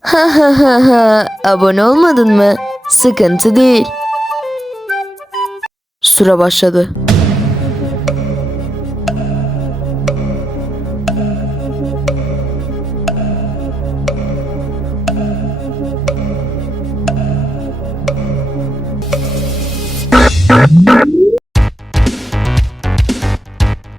Ha ha ha ha. Abone olmadın mı? Sıkıntı değil. Süre başladı.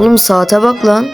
Oğlum saate bak lan.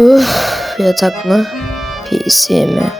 Üf, yatak mı? PC mi?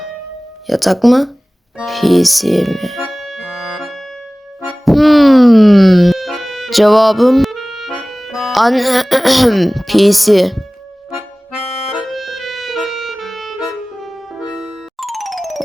Yatak mı? PC mi? Hmm. Cevabım an PC.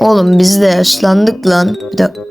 Oğlum biz de yaşlandık lan. Bir dakika.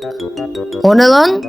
O ne lan?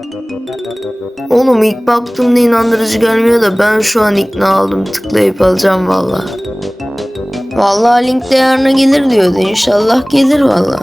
Oğlum ilk baktığımda inandırıcı gelmiyor da ben şu an ikna oldum. Tıklayıp alacağım valla. Valla link de yarına gelir diyordu. İnşallah gelir valla.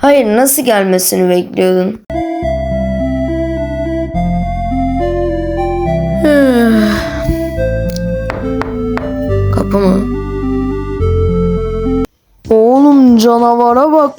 Hayır nasıl gelmesini bekliyordun?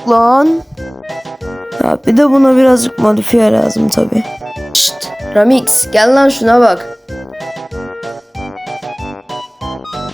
Lan. Ya bir de buna birazcık modifiye lazım tabi. Şşt Ramix gel lan şuna bak.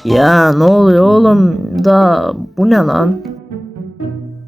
Ya ne oluyor oğlum da bu ne lan?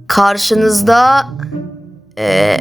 Karşınızda e,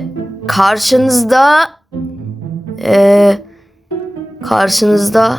karşınızda e, karşınızda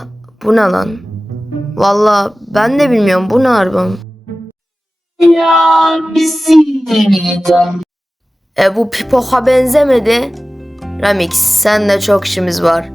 bu ne lan? Valla ben de bilmiyorum bu ne harbam. E bu Pipoka benzemedi. Ramix senle çok işimiz var.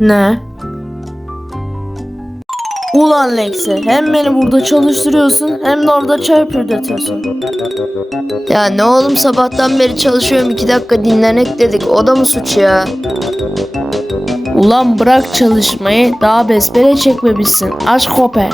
Ne? Ulan Lexi hem beni burada çalıştırıyorsun hem de orada çay pürdetiyorsun. Ya ne oğlum sabahtan beri çalışıyorum iki dakika dinlenek dedik o da mı suç ya? Ulan bırak çalışmayı daha besbele çekmemişsin aç kope.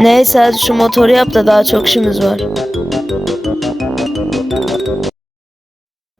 Neyse hadi şu motoru yap da daha çok işimiz var.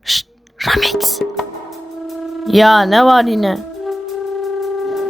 Şşt, Ramix. Ya ne var yine?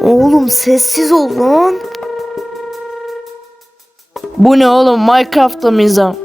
Oğlum sessiz ol lan. Bu ne oğlum Minecraft'ta mıyız ha?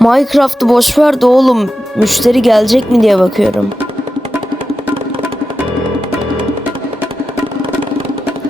Minecraft'ı boş ver de oğlum müşteri gelecek mi diye bakıyorum.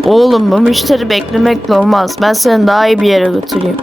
Oğlum bu müşteri beklemekle olmaz. Ben seni daha iyi bir yere götüreyim.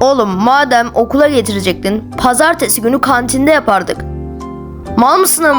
Oğlum madem okula getirecektin pazartesi günü kantinde yapardık. Mal mısın ama?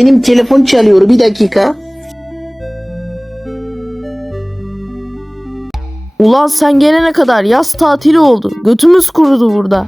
Benim telefon çalıyor bir dakika. Ulan sen gelene kadar yaz tatili oldu. Götümüz kurudu burada.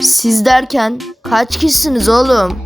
Siz derken kaç kişisiniz oğlum?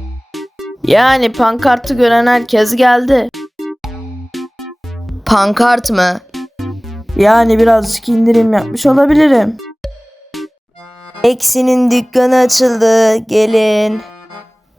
Yani pankartı gören herkes geldi. Pankart mı? Yani birazcık indirim yapmış olabilirim. Eksi'nin dükkanı açıldı. Gelin.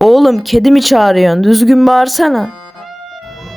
Oğlum kedi mi çağırıyorsun? Düzgün bağırsana.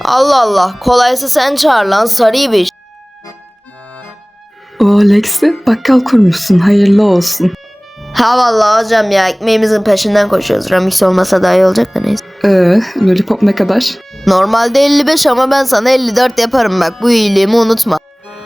Allah Allah. Kolaysa sen çağır lan sarı ibiş. O Lexi bakkal kurmuşsun hayırlı olsun. Ha vallahi hocam ya ekmeğimizin peşinden koşuyoruz. Remix olmasa daha iyi olacak da neyse. Ee, lollipop ne kadar? Normalde 55 ama ben sana 54 yaparım bak. Bu iyiliğimi unutma.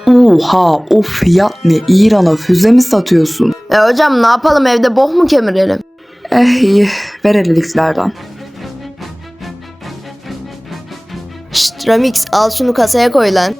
Oha o fiyat ne İran'a füze mi satıyorsun? E hocam ne yapalım evde boh mu kemirelim? Eh iyi ver elliklerden. Şşt Remix al şunu kasaya koy lan.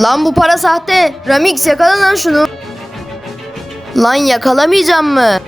Lan bu para sahte. Remix yakala lan şunu. Lan yakalamayacağım mı?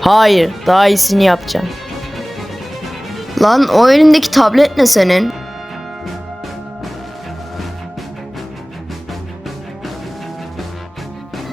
Hayır, daha iyisini yapacağım. Lan o elindeki tablet ne senin?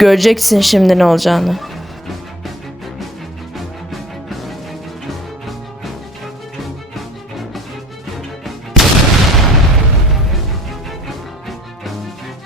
Göreceksin şimdi ne olacağını.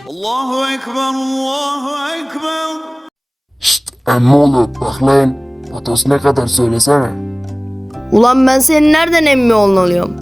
Allahu Ekber, Allahu Ekber. Şşt amma oğlum bak lan. Atos ne kadar söylesene. Ulan ben senin nereden emmi oluyorum?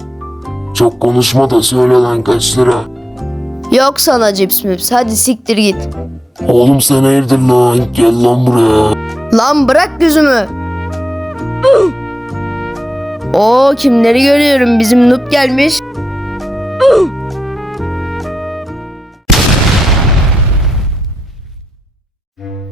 Çok konuşma da söyle lan kaç lira. Yok sana cips mips hadi siktir git. Oğlum sen hayırdır lan gel lan buraya. Lan bırak yüzümü. Oo kimleri görüyorum bizim noob gelmiş.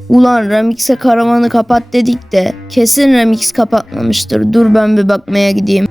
Ulan Remix'e karavanı kapat dedik de kesin Remix kapatmamıştır. Dur ben bir bakmaya gideyim.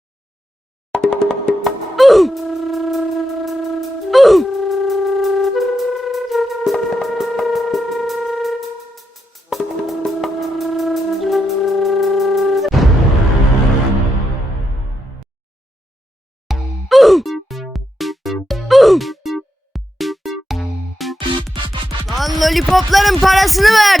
Lan lollipopların parasını ver.